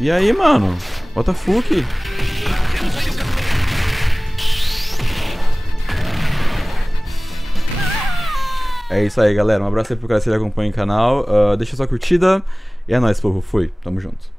E aí, mano? What the fuck? É isso aí, galera. Um abraço aí pro cara que acompanha o canal. Uh, deixa sua curtida. E é nóis, povo. Fui. Tamo junto.